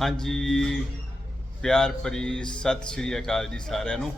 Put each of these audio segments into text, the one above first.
ਹਾਂਜੀ ਪਿਆਰ ਭਰੀ ਸਤਿ ਸ਼੍ਰੀ ਅਕਾਲ ਜੀ ਸਾਰਿਆਂ ਨੂੰ।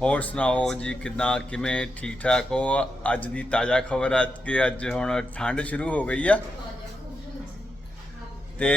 ਹੋਰ ਸੁਣਾਓ ਜੀ ਕਿੱਦਾਂ ਕਿਵੇਂ ਠੀਕ ਠਾਕ ਹੋ? ਅੱਜ ਦੀ ਤਾਜ਼ਾ ਖਬਰ ਅੱਜ ਕਿ ਅੱਜ ਹੁਣ ਠੰਡ ਸ਼ੁਰੂ ਹੋ ਗਈ ਆ। ਤੇ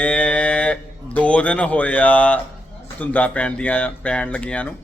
2 ਦਿਨ ਹੋਏ ਆ ਧੁੰਦਾਂ ਪੈਣ ਦੀਆਂ ਪੈਣ ਲੱਗੀਆਂ ਨੂੰ।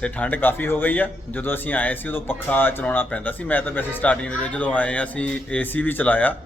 ਤੇ ਠੰਡ ਕਾਫੀ ਹੋ ਗਈ ਆ। ਜਦੋਂ ਅਸੀਂ ਆਏ ਸੀ ਉਦੋਂ ਪੱਖਾ ਚਲਾਉਣਾ ਪੈਂਦਾ ਸੀ। ਮੈਂ ਤਾਂ ਵੈਸੇ ਸਟਾਰਟਿੰਗ ਦੇ ਵਿੱਚ ਜਦੋਂ ਆਏ ਆ, ਅਸੀਂ ਏਸੀ ਵੀ ਚਲਾਇਆ।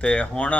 ਤੇ ਹੁਣ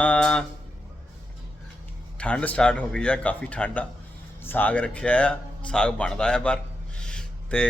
ਠੰਡ ਸਟਾਰਟ ਹੋ ਗਈ ਆ ਕਾਫੀ ਠੰਡ ਆ। ਸਾਗ ਰੱਖਿਆ ਆ ਸਾਗ ਬਣਦਾ ਆ ਪਰ ਤੇ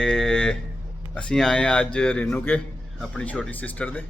ਅਸੀਂ ਆਏ ਆ ਅੱਜ ਰੇਨੂ ਕੇ ਆਪਣੀ ਛੋਟੀ ਸਿਸਟਰ ਦੇ।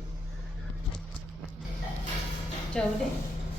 ਚੌੜੇ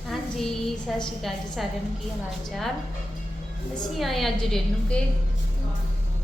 ਹਾਂਜੀ ਸਤਿ ਸ਼੍ਰੀ ਅਕਾਲ ਜੀ ਸਾਰਿਆਂ ਨੂੰ ਕੀ ਹਾਲ ਚਾਲ? ਅਸੀਂ ਆਏ ਅੱਜ ਰੇਨੂ ਕੇ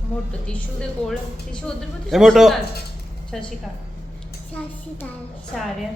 ਮੋਟੋ ਤਿਸ਼ੂ ਦੇ ਕੋਲ। ਤਿਸ਼ੂ ਉਧਰ ਕੋ ਇਹ ਮੋਟੋ। ਸਤਿ ਸ਼੍ਰੀ ਅਕਾਲ। ਸਤਿ ਸ਼੍ਰੀ ਅਕਾਲ। ਸਾਰਿਆਂ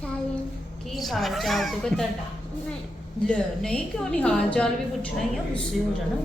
ਸਾਰਿਆਂ ਕੀ ਹਾਲ ਚਾਲ ਤੇ ਤੁਹਾਡਾ? ਨੂੰ ਲੈ ਨਹੀਂ ਕਿਉਂ ਨਹੀਂ? ਹਾਲ ਚਾਲ ਵੀ ਪੁੱਛਣਾ ਹੀ ਆ ਗੁੱਸੇ ਹੋ ਜਾਣਾ।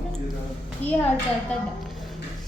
ਕੀ ਹਾਲ ਚਾਲ ਤੁਹਾਡਾ?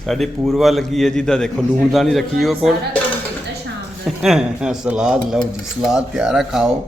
ਸਾਡੀ ਪੂਰਵਾ ਲੱਗੀ ਹੈ ਜੀ ਦਾ ਦੇਖੋ ਲੂਣਦਾਨੀ ਰੱਖੀ ਉਹ ਕੋਲ। ਸਾਰਾ ਕੰਮ ਕੀਤਾ ਸ਼ਾਮ ਦਾ। ਸਲਾਦ ਲਓ ਜੀ ਸਲਾਦ ਤਿਆਰਾ ਖਾਓ।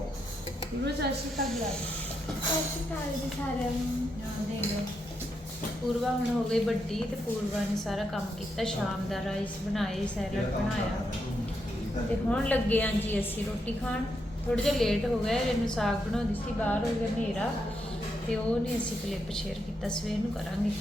ਪੂਰਾ ਸਤਿ ਸ਼੍ਰੀ ਅਕਾਲ। ਬੁਲਾ ਦਿਓ। ਸਤਿ ਸ਼੍ਰੀ ਅਕਾਲ ਜੀ ਸਾਰਿਆਂ ਨੂੰ। ਹਾਂ, ਦੇਖ ਲਓ। ਪੂਰਵਾ ਹੁਣ ਹੋ ਗਈ ਵੱਡੀ ਤੇ ਪੂਰਵਾ ਨੇ ਸਾਰਾ ਕੰਮ ਕੀਤਾ। ਸ਼ਾਮ ਦਾ ਰਾਈਸ ਬਣਾਏ ਸੈਲਡ ਬਣਾਇਆ। ਤੇ ਹੁਣ ਲੱਗੇ ਆਂ ਜੀ ਅਸੀਂ ਰੋਟੀ ਖਾਣ। ਥੋੜਾ ਜਿਹਾ ਲੇਟ ਹੋ ਗਿਆ ਇਹਨੂੰ ਸਾਗ ਬਣਾਉਂਦੀ ਸੀ ਬਾਹਰ ਹੋ ਗਿਆ ਹਨੇਰਾ, ਤੇ ਉਹ ਨਹੀਂ ਅਸੀਂ ਕਲਿੱਪ ਸ਼ੇਅਰ ਕੀਤਾ, ਸਵੇਰ ਨੂੰ ਕਰਾਂਗੇ।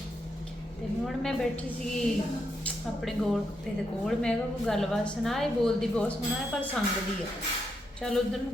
ਤੇ ਹੁਣ ਮੈਂ ਬੈਠੀ ਸੀ ਆਪਣੇ ਗੋਲ ਕੁੱਤੇ ਦੇ ਕੋਲ, ਮੈਂ ਕਿਹਾ ਕੋਈ ਗੱਲਬਾਤ ਸੁਣਾ, ਇਹ ਬੋਲਦੀ ਬਹੁਤ ਸੋਹਣਾ ਹੈ, ਪਰ ਸੰਗਦੀ ਆ। ਚਲ ਉਧਰ ਨੂੰ,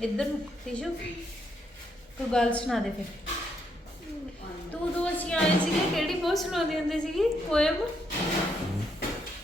ਇੱਧਰ ਨੂੰ ਤੀਜੂ ਤੂੰ ਗੱਲ ਸੁਣਾ ਦੇ ਫਿਰ। ਤੂੰ ਦੋ ਅਸੀਂ ਆਏ ਸੀਗੇ, ਕਿਹੜੀ ਬਹੁਤ ਸੁਣਾਉਂਦੇ ਹੁੰਦੇ ਸੀਗੀ ਪੋਇਮ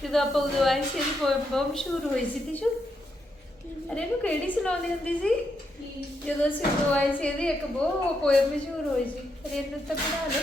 ਜਦੋਂ ਆਪਾਂ ਉਦੋਂ ਆਏ ਸੀ, ਇਹਦੀ ਪੋਇਮ ਬਹੁਤ ਮਸ਼ਹੂਰ ਹੋਈ ਸੀ ਤਿਸ਼ੂ ਇਹਨੂੰ ਕਿਹੜੀ ਸੁਣਾਉਂਦੀ ਹੁੰਦੀ ਸੀ? ਜਦੋਂ ਅਸੀਂ ਉਦੋਂ ਆਏ ਸੀ ਇਹਦੀ ਇੱਕ ਬਹੁਤ ਪੋਇਮ ਮਸ਼ਹੂਰ ਹੋਈ ਸੀ। ਅਰੇ ਇਹਨੂੰ ਤਾਂ ਬਣਾ ਲਓ।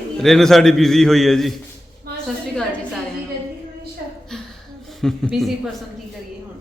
ਸੀ ਰੇਨੂ ਸਾਡੀ ਬਿਜ਼ੀ ਹੋਈ ਹੈ ਜੀ। ਸਤਿ ਸ਼੍ਰੀ ਅਕਾਲ ਜੀ ਸਾਰਿਆਂ ਨੂੰ। ਬਿਜ਼ੀ ਪਰਸਨ ਕੀ ਕਰੀਏ ਹੁਣ?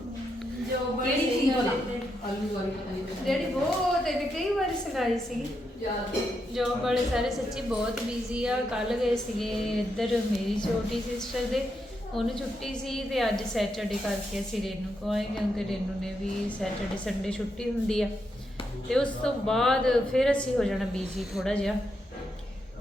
ਜੋ ਬੜੀ ਸੀ ਸੀ ਭਲਾ ਆਲੂ ਵਾਲੀ ਪਤਾ ਨਹੀਂ ਜਿਹੜੀ ਬਹੁਤ ਇਹਨੇ ਕਈ ਵਾਰੀ ਸੀਗੀ ਯਾਦ ਜੋ ਬੜੇ ਸਾਰੇ ਸੱਚੀ ਬਹੁਤ ਬਿਜ਼ੀ ਆ। ਕੱਲ ਗਏ ਸੀਗੇ ਇੱਧਰ ਮੇਰੀ ਛੋਟੀ ਸਿਸਟਰ ਦੇ। ਉਹਨੂੰ ਛੁੱਟੀ ਸੀ ਤੇ ਅੱਜ ਸੈਟਰਡੇ ਕਰਕੇ ਅਸੀਂ ਰੇਨੂ ਕੋ ਆਏ ਕਿਉਂਕਿ ਰੇਨੂ ਨੇ ਵੀ ਸੈਟਰਡੇ ਸੰਡੇ ਛੁੱਟੀ ਹੁੰਦੀ ਆ। ਤੇ ਉਸ ਤੋਂ ਬਾਅਦ ਫਿਰ ਅਸੀਂ ਹੋ ਜਾਣਾ ਬੀਜੀ ਥੋੜਾ ਜਿਹਾ।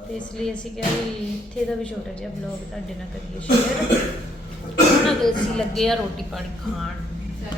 ਤੇ ਇਸ ਲਈ ਅਸੀਂ ਕਿਹਾ ਵੀ ਇੱਥੇ ਦਾ ਵੀ ਛੋਟਾ ਜਿਹਾ ਬਲੌਗ ਤੁਹਾਡੇ ਨਾਲ ਕਰੀਏ ਸ਼ੇਅਰ ਹੁਣ ਅਗਰ ਅਸੀਂ ਲੱਗੇ ਆ ਰੋਟੀ ਪਾਣੀ ਖਾਣ।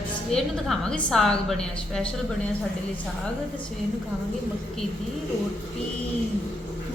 ਸਵੇਰ ਨੂੰ ਦਿਖਾਵਾਂਗੇ ਸਾਗ ਬਣਿਆ ਸਪੈਸ਼ਲ ਬਣਿਆ ਸਾਡੇ ਲਈ ਸਾਗ ਤੇ ਸਵੇਰ ਨੂੰ ਖਾਵਾਂਗੇ ਮੱਕੀ ਦੀ ਰੋਟੀ।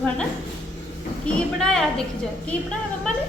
ਹਨਾ? ਕੀ ਬਣਾਇਆ ਦੇਖ ਜਾ, ਕੀ ਬਣਾਇਆ ਮੰਮਾ ਨੇ?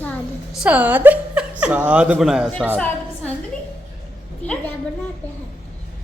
ਸਾਦ ਸਾਦ ਸਾਦ ਬਣਾਇਆ ਸਾਦ ਸਾਦ ਪਸੰਦ ਨਹੀਂ। ਪੀਜ਼ਾ ਬਣਾਤੇ ਹੈ।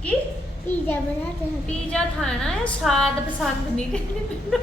ਕੀ? ਪੀਜ਼ਾ ਬਣਾਤੇ ਹੈ। ਪੀਜ਼ਾ ਖਾਣਾ ਹੈ ਸਾਦ ਪਸੰਦ ਨਹੀਂ ਕਹਿੰਦੇ ਮੈਨੂੰ।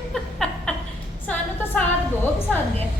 ਸਾਨੂੰ ਤਾਂ ਸਾਦ ਬਹੁਤ ਪਸੰਦ ਹੈ।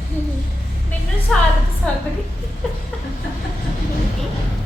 ਮੈਨੂੰ ਸਾਦ ਪਸੰਦ ਨਹੀਂ।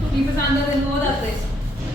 ਕੀ ਪਸੰਦ ਆ ਤੈਨੂੰ ਉਹ ਦੱਸ ਦੇ।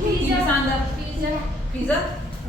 ਕੀ ਪੀਜ਼ਾ। ਪਸੰਦ ਆ? ਪੀਜ਼ਾ। ਪੀਜ਼ਾ?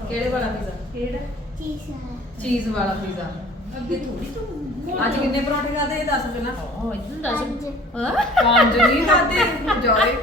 ਕਿਹੜੇ ਵਾਲਾ ਪੀਜ਼ਾ? ਕਿਹੜਾ? ਚੀਜ਼ ਹੈ। ਚੀਜ਼ ਵਾਲਾ ਪੀਜ਼ਾ। ਅੱਗੇ ਥੋੜੀ ਤੂੰ ਅੱਜ ਕਿੰਨੇ ਪਰੌਂਠੇ ਖਾਦੇ ਇਹ ਦੱਸ ਪਹਿਲਾਂ। ਹਾਂ ਇਹਨੂੰ ਦੱਸ। ਪੰਜ। ਹਾਂ? ਪੰਜ ਨਹੀਂ ਖਾਦੇ ਜੋਏ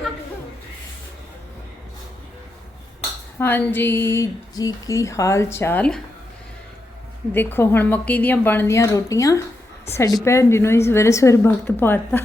ਹਾਂਜੀ ਜੀ ਕੀ ਹਾਲ ਚਾਲ ਦੇਖੋ ਹੁਣ ਮੱਕੀ ਦੀਆਂ ਬਣਦੀਆਂ ਰੋਟੀਆਂ। ਸਾਡੀ ਭੈਣ ਜੀ ਨੂੰ ਹੀ ਸਵੇਰੇ ਸਵੇਰੇ ਵਕਤ ਪਾਤਾ।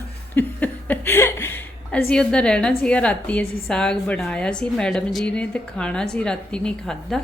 ਅਸੀਂ ਉੱਧਰ ਰਹਿਣਾ ਸੀਗਾ ਰਾਤੀ ਅਸੀਂ ਸਾਗ ਬਣਾਇਆ ਸੀ। ਮੈਡਮ ਜੀ ਨੇ ਤੇ ਖਾਣਾ ਸੀ ਰਾਤੀ ਨਹੀਂ ਖਾਦਾ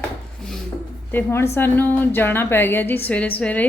ਤੇ ਹੁਣ ਸਾਨੂੰ ਜਾਣਾ ਪੈ ਗਿਆ ਜੀ ਸਵੇਰੇ ਸਵੇਰੇ।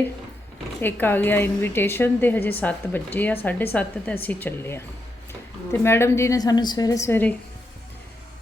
ਇੱਕ ਆ ਗਿਆ ਇਨਵੀਟੇਸ਼ਨ ਤੇ ਹਜੇ 7 ਵਜੇ ਆ 7:30 ਤੇ ਅਸੀਂ ਚੱਲੇ ਆ। ਤੇ ਮੈਡਮ ਜੀ ਨੇ ਸਾਨੂੰ ਸਵੇਰੇ ਸਵੇਰੇ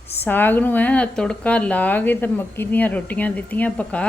ਸਾਗ ਨੂੰ ਐ ਤੜਕਾ ਲਾ ਕੇ ਤੇ ਮੱਕੀ ਦੀਆਂ ਰੋਟੀਆਂ ਦਿੱਤੀਆਂ ਪਕਾ।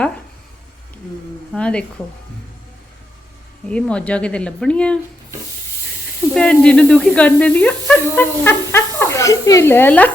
ਹਾਂ ਦੇਖੋ, ਇਹ ਮੌਜਾਂ ਕਿਤੇ ਲੱਭਣੀਆਂ? ਭੈਣ ਜੀ ਨੂੰ ਦੁਖੀ ਕਰਨ ਦੀਆਂ ਇਹ ਲੈ ਲਾ।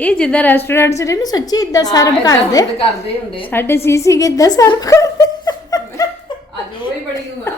ਇਹ ਜਿੱਦਾਂ ਰੈਸਟੋਰੈਂਟ 'ਚ ਨੇ ਸੱਚੀ ਇਦਾਂ ਸਰਵ ਕਰਦੇ। ਕਰਦੇ ਹੁੰਦੇ। ਸਾਡੇ ਸੀਸੀ ਕਿ ਇਦਾਂ ਸਰਵ ਕਰਦੇ। ਅੱਜ ਉਹ ਹੀ ਬੜੀ ਹੁਆ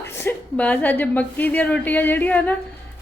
ਬਸ ਅੱਜ ਮੱਕੀ ਦੀਆਂ ਰੋਟੀਆਂ ਜਿਹੜੀਆਂ ਨਾ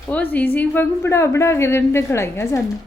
ਉਹ ਸੀਸੀ ਵਾਂਗੂ ਬਣਾ ਬਣਾ ਕੇ ਦੇਣ ਤੇ ਖੜਾਈਆਂ ਸਾਨੂੰ।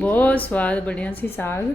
ਬਹੁਤ ਸਵਾਦ ਬਣਿਆ ਸੀ ਸਾਗ।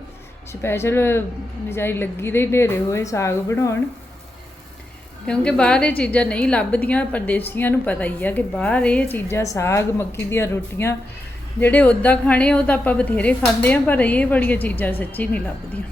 ਸਪੈਸ਼ਲ ਨਜਾਈ ਲੱਗੀ ਦੇ ਢੇਰੇ ਹੋਏ ਸਾਗ ਬਣਾਉਣ। ਕਿਉਂਕਿ ਬਾਹਰ ਇਹ ਚੀਜ਼ਾਂ ਨਹੀਂ ਲੱਭਦੀਆਂ ਪਰਦੇਸੀਆਂ ਨੂੰ ਪਤਾ ਹੀ ਆ ਕਿ ਬਾਹਰ ਇਹ ਚੀਜ਼ਾਂ ਸਾਗ ਮੱਕੀ ਦੀਆਂ ਰੋਟੀਆਂ ਜਿਹੜੇ ਉਦਾਂ ਖਾਣੇ ਉਹ ਤਾਂ ਆਪਾਂ ਬਥੇਰੇ ਖਾਂਦੇ ਆ ਪਰ ਇਹ ਬੜੀਆਂ ਚੀਜ਼ਾਂ ਸੱਚੀ ਨਹੀਂ ਲੱਭਦੀਆਂ।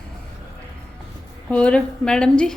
ਹੋਰ ਮੈਡਮ ਜੀ?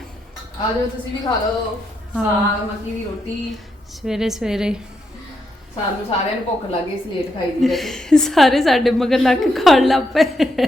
ਆ ਜਾਓ ਤੁਸੀਂ ਵੀ ਖਾ ਲਓ। ਸਾਗ ਮੱਕੀ ਦੀ ਰੋਟੀ। ਸਵੇਰੇ ਸਵੇਰੇ। ਸਾਨੂੰ ਸਾਰਿਆਂ ਨੂੰ ਭੁੱਖ ਲੱਗੀ ਸਲੇਟ ਖਾਈ ਦੀ ਰਹੀ ਸਾਰੇ ਸਾਡੇ ਮਗਰ ਲੱਗ ਕੇ ਖਾਣ ਲੱਗ ਪਏ।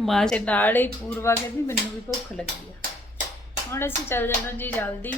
ਮਾਂ ਦੇ ਨਾਲ ਹੀ ਪੂਰਵਾ ਕਹਿੰਦੀ ਮੈਨੂੰ ਵੀ ਭੁੱਖ ਲੱਗੀ ਆ। ਹੁਣ ਅਸੀਂ ਚੱਲ ਜਾਣਾ ਜੀ ਜਲਦੀ।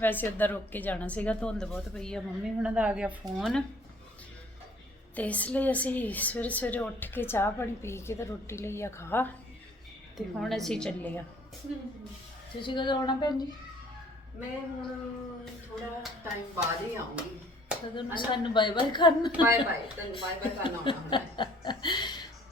ਵੈਸੇ ਉੱਧਰ ਰੁਕ ਕੇ ਜਾਣਾ ਸੀਗਾ ਧੁੰਦ ਬਹੁਤ ਪਈ ਆ। ਮੰਮੀ ਹੁਣਾਂ ਦਾ ਆ ਗਿਆ ਫੋਨ। ਤੇ ਇਸ ਲਈ ਅਸੀਂ ਸਵੇਰੇ ਸਵੇਰੇ ਉੱਠ ਕੇ ਚਾਹ ਪਾਣੀ ਪੀ ਕੇ ਤੇ ਰੋਟੀ ਲਈ ਆ ਖਾ ਤੇ ਹੁਣ ਅਸੀਂ ਚੱਲੇ ਆ। ਤੁਸੀਂ ਕਦੋਂ ਆਉਣਾ ਭੈਣ ਜੀ? ਮੈਂ ਹੁਣ ਥੋੜਾ ਟਾਈਮ ਬਾਅਦ ਹੀ ਆਉਂਗੀ ਕਦੋਂ ਨੂੰ ਸਾਨੂੰ ਬਾਏ ਬਾਏ ਕਰਨਾ। ਬਾਏ ਬਾਏ ਤੈਨੂੰ ਬਾਏ ਬਾਏ ਕਰਨਾ ਹੁਣ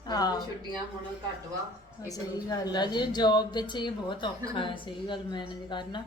ਹਾਂ। ਛੁੱਟੀਆਂ ਹੁਣ ਘੱਟ ਵਾ। ਸਹੀ ਗੱਲ ਆ ਜੀ ਜੌਬ ਵਿੱਚ ਇਹ ਬਹੁਤ ਔਖਾ ਹੈ ਸਹੀ ਗੱਲ ਮੈਨੇਜ ਕਰਨਾ।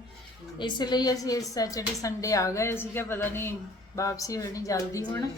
ਇਸ ਲਈ ਅਸੀਂ ਇਸ ਸੈਚਰਡੇ ਸੰਡੇ ਆ ਗਏ ਕਿਹਾ ਪਤਾ ਨਹੀਂ ਵਾਪਸੀ ਹੋਣੀ ਜਲਦੀ ਹੁਣ।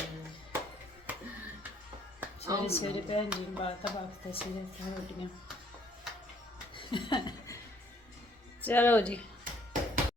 ਸਵੇਰੇ ਸਵੇਰੇ ਭੈਣ ਜੀ ਨੂੰ ਬਾਤ ਬਾਤ ਸੀ ਰੋਟੀਆਂ ਚਲੋ ਜੀ